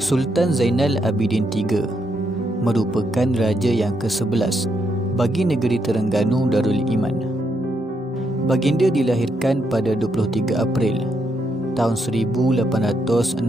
Sultan Zainal Abidin III merupakan raja yang ke-11 bagi negeri Terengganu Darul Iman. Baginda dilahirkan pada 23 April tahun 1864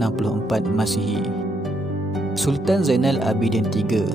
Masihi. Sultan Zainal Abidin III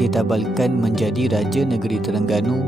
ditabalkan menjadi raja negeri Terengganu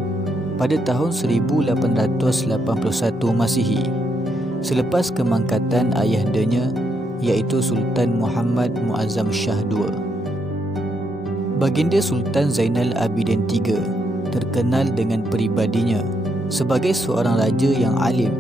pada tahun 1881 Masihi selepas kemangkatan ayahandanya iaitu Sultan Muhammad Muazzam Shah II. Baginda Sultan Zainal Abidin III terkenal dengan peribadinya sebagai seorang raja yang alim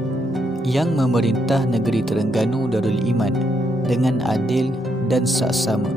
yang memerintah negeri Terengganu Darul Iman dengan adil dan saksama.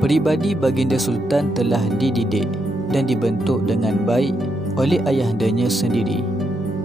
Peribadi Baginda Sultan telah dididik dan dibentuk dengan baik oleh ayahandanya sendiri.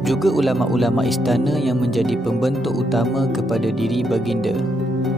Juga ulama-ulama istana yang menjadi pembentuk utama kepada diri baginda.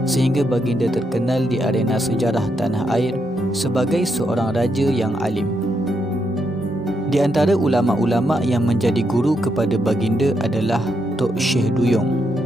Sehingga baginda terkenal di arena sejarah tanah air sebagai seorang raja yang alim. Di antara ulama-ulama yang menjadi guru kepada baginda adalah Tok Syekh Duyung,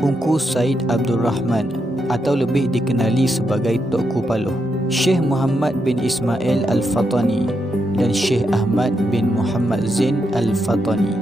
Ungku Said Abdul Rahman atau lebih dikenali sebagai Tok Kupaloh, Syekh Muhammad bin Ismail Al-Fatani dan Syekh Ahmad bin Muhammad Zain Al-Fatani.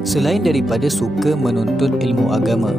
Selain daripada suka menuntut ilmu agama,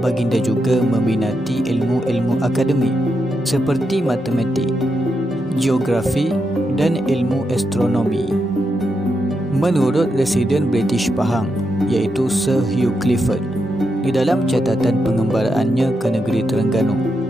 baginda juga meminati ilmu-ilmu akademik seperti matematik, geografi dan ilmu astronomi. Menurut Residen British Pahang iaitu Sir Hugh Clifford di dalam catatan pengembaraannya ke negeri Terengganu,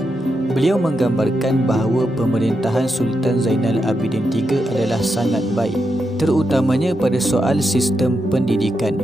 beliau menggambarkan bahawa pemerintahan Sultan Zainal Abidin III adalah sangat baik terutamanya pada soal sistem pendidikan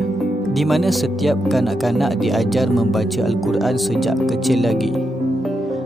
di mana setiap kanak-kanak diajar membaca Al-Quran sejak kecil lagi.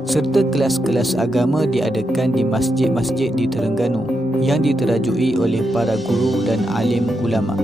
Serta kelas-kelas agama diadakan di masjid-masjid di Terengganu yang diterajui oleh para guru dan alim ulama.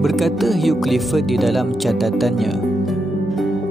Berkata Hugh Clifford di dalam catatannya,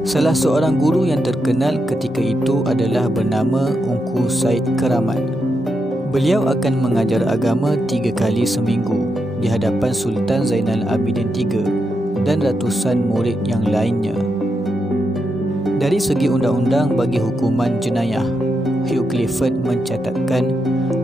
salah seorang guru yang terkenal ketika itu adalah bernama Ungku Said Keramat. Beliau akan mengajar agama tiga kali seminggu di hadapan Sultan Zainal Abidin III dan ratusan murid yang lainnya. Dari segi undang-undang bagi hukuman jenayah, Hugh Clifford mencatatkan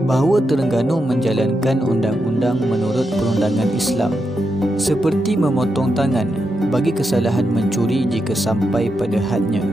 bahawa Terengganu menjalankan undang-undang menurut perundangan Islam seperti memotong tangan bagi kesalahan mencuri jika sampai pada hadnya.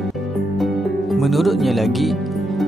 Menurutnya lagi,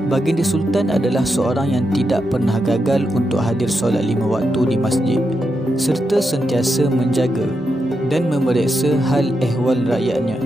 Baginda Sultan adalah seorang yang tidak pernah gagal untuk hadir solat lima waktu di masjid serta sentiasa menjaga dan memeriksa hal ehwal rakyatnya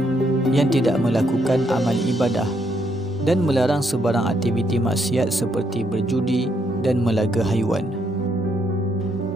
yang tidak melakukan amal ibadah dan melarang sebarang aktiviti maksiat seperti berjudi dan melaga haiwan.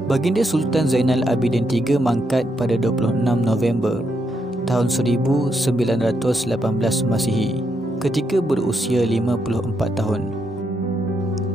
Baginda Sultan Zainal Abidin III mangkat pada 26 November tahun 1918 Masihi ketika berusia 54 tahun.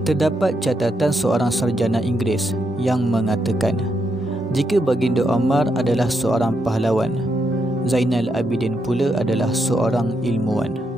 Terdapat catatan seorang sarjana Inggeris yang mengatakan jika baginda Omar adalah seorang pahlawan, Zainal Abidin pula adalah seorang ilmuwan.